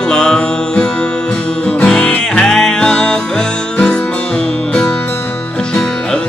love me half as much as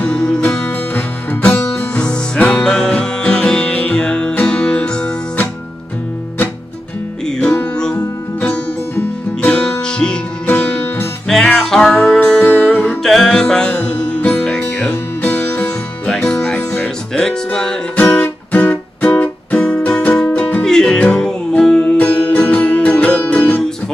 somebody uh, else. You wrote your about the girl like my first ex-wife.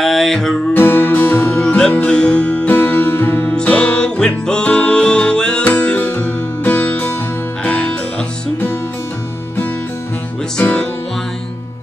I heard the blues, oh whippoorwill do, and the blossom whistle whine.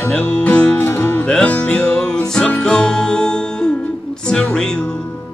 I know the fields of gold surreal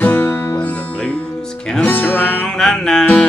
when the blues can surround at night.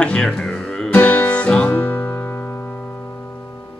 I hear her that song.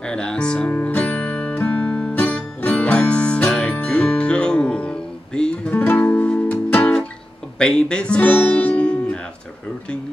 That someone who likes a good cold beer. A baby's gone after hurting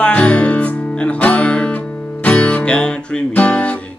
lights and heart country music.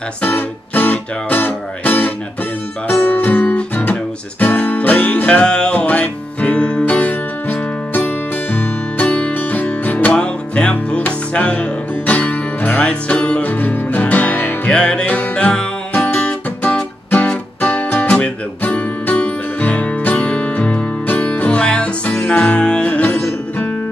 As the guitar in a tin bar She knows exactly how I feel While the temple's out The rights alone I'm getting down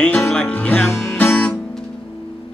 Hurting like a yam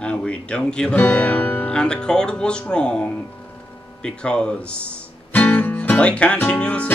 and we don't give a damn. And the court was wrong because play music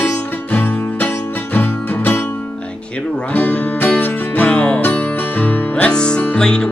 and keep it riding. Well, let's play the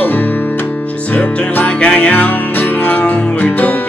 over. She's something like I am. Well, we don't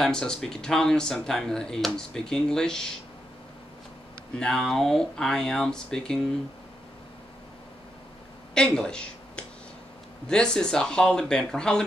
sometimes I speak Italian, sometimes I speak English. Now I am speaking English. This is a Harley Benton. Holly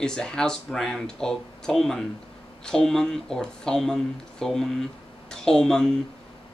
is a house brand of Thomann. Thomann or Thomann, Thomann, Thomann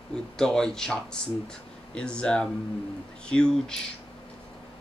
with Deutsch accent is a um, huge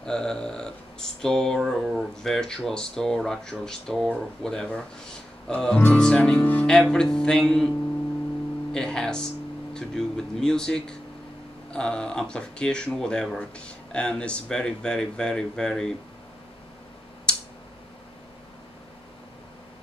uh, store or virtual store, actual store, whatever, uh, concerning everything it has to do with music, uh, amplification, whatever, and it's very, very, very, very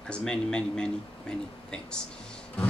has many, many, many, many things.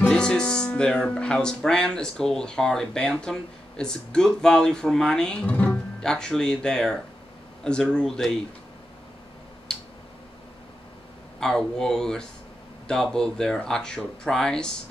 This is their house brand. It's called Harley Benton. It's a good value for money. Actually, there, as a rule, they are worth double their actual price.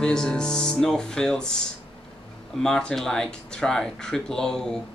This is Snowfield's Martin like tri triple O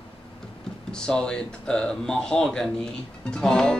solid uh, mahogany top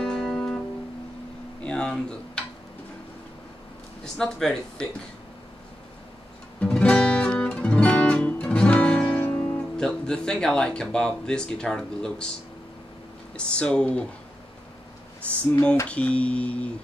and it's not very thick. The, the thing I like about this guitar deluxe is so smoky.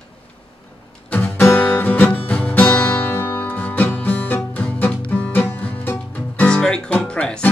It's very compressed.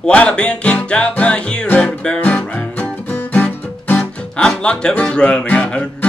While I've been kicked out I hear every barrel around. I'm locked up driving a hundred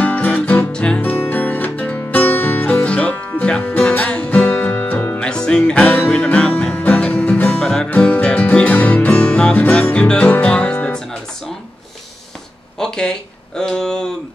Okay, um,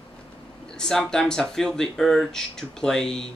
sometimes I feel the urge to play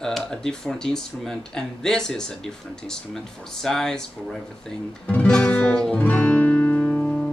uh, a different instrument and this is a different instrument for size, for everything, for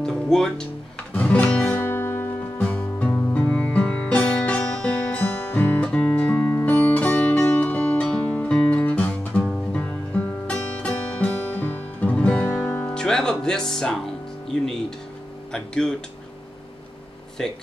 the wood. To have this sound you need a good thick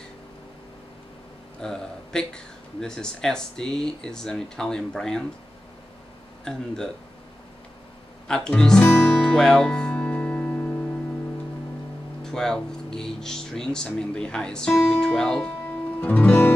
uh, pick. This is SD is an Italian brand. And uh, at least 12 12 gauge strings. I mean the highest should be 12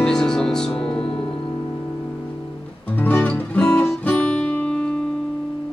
this is also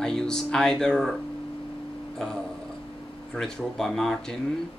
I use either uh, retro by Martin.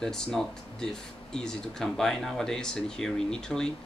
That's not diff easy to come by nowadays and here in Italy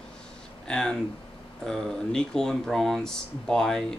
and uh, nickel and bronze by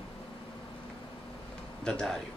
D'Addario.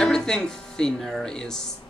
Everything thinner is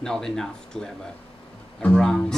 not enough to have a, a round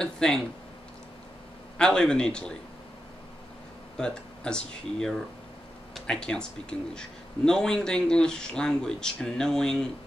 another thing, I live in Italy. but as you hear, I can't speak English. Knowing the English language and knowing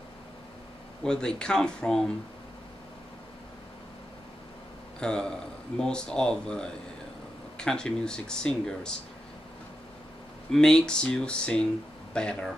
where they come from, uh, most of uh, country music singers makes you sing better.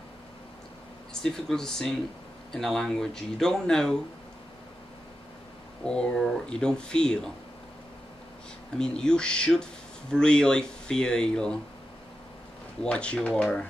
It's difficult to sing in a language you don't know or you don't feel. I mean, you should really feel what you are.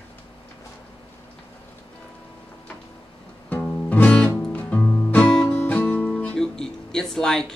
You, it's like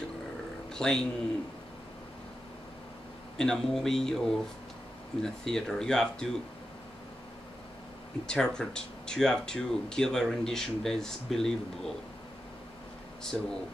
playing in a movie or in a theater. You have to interpret you have to give a rendition that is believable. So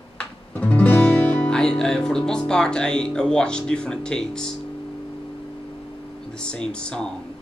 I, for the most part I, I watch different takes of the same song.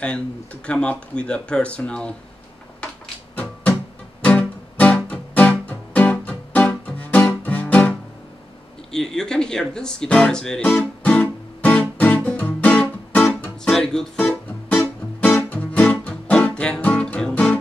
And to come up with a personal you, you can hear this guitar is very it's very good for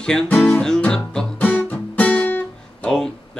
can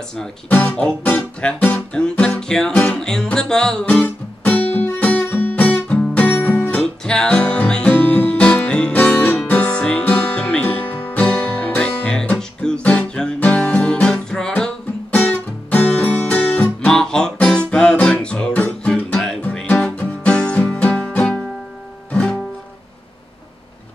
that's not a key. Oh, tap in the can in the bowl. Lieutenant.